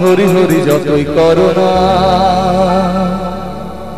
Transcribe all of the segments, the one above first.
হরি হরি যতই করো না,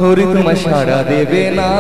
হরি তোমার সাড়া দেবে না।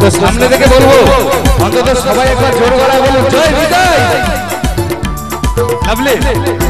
তো সামনে থেকে বলব, অন্তত সবাই একবার জোর গলায় বলুন জয় বিদায় লাভলি বিষ্ণু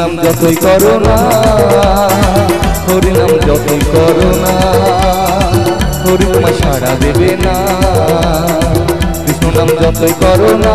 নাম যতই করো না হরি নাম যতই করো না, হরি তোমার সাড়া দেবে না। বিষ্ণু নাম যতই করো না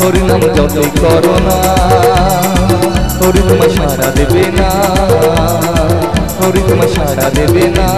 হরি নাম যতই করো না, হরি তোমার সাড়া দেবে না, হরি তোমার সাড়া দেবে না।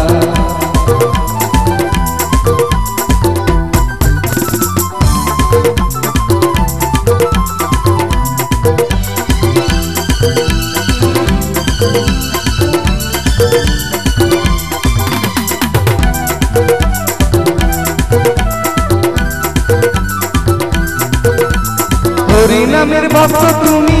নামের ভক্ত তুমি,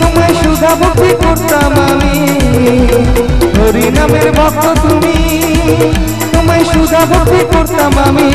তোমায় সুধা ভক্তি করতাম আমি হরি নামের তুমি, তোমায় সুধা ভক্তি করতাম আমি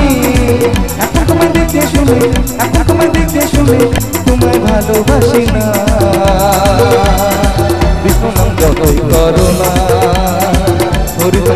এখন তোমায় দেখতে শুনে, এখন তোমায় দেখতে শুনে তোমায় ভালোবাসি না। বিষ্ণু করো না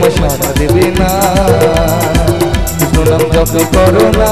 তোমায় সাড়া দেবে না। নাম যতই করো না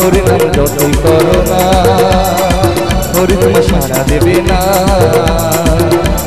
হরি নাম যতই করো না হরি তোমার সাড়া দেবে না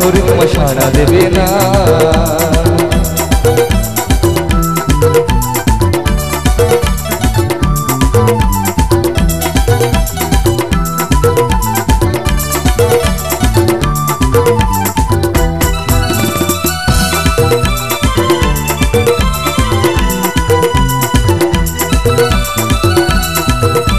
হরি তোমার সাড়া দেবে না।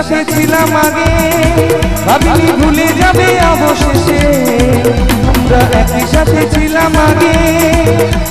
একই সাথে ছিলাম আগে। ভাবিনি ভুলে যাবে অবশেষে। আমরা একই সাথে ছিলাম আগে।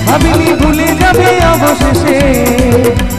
ভাবিনি ভুলে যাবে অবশেষে।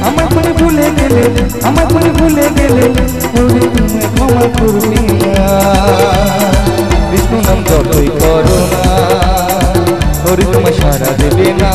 আমার মনে ভুলে গেলে আমার মনে ভুলে গেলে তুমি ক্ষমা করবি বিষ্ণু নাম যতই করো না, হরি সারা দেবে না।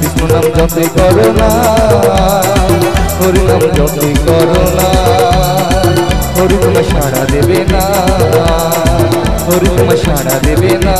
বিষ্ণু নাম যতই করো না, হরি নাম যতই করো না হরি তোমার সাড়া দেবে না হরি তোমার সাড়া দেবে না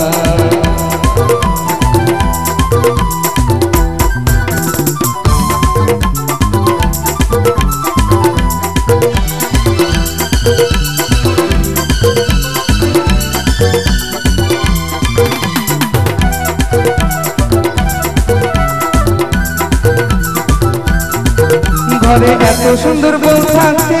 ঘরে এত সুন্দর বউ থাকতে,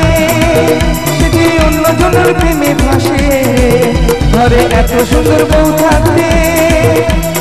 সেটি অন্য জনের প্রেমে ভাসে। ঘরে এত সুন্দর বউ থাকতে,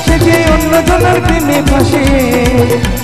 সেটি অন্য জনের প্রেমে ভাসে।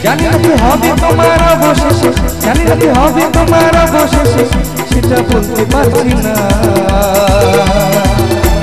জানি না কি হবে তোমার অবশেষে, জানি না কি হবে তোমার অবশেষে, সেটা বলতে পারছি না।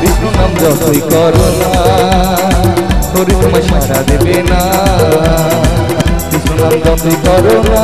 বিষ্ণু নাম যতই করো না হরি তোমার সারা দেবে না। নাম যতই করো না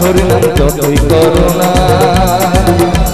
হরি নাম যতই করো না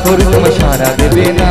হরি তোমার সারা দেবে না।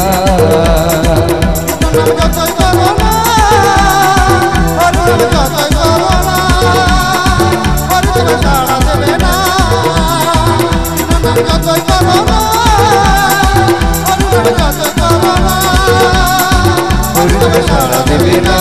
সারা দেবে না।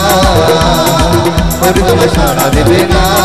সারা দেবে না।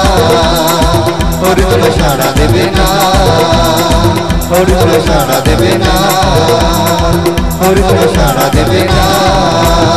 হরি তোমার সারা দেবে না। হরিচল সারা দেবে না। হরিচল সারা দেবে না।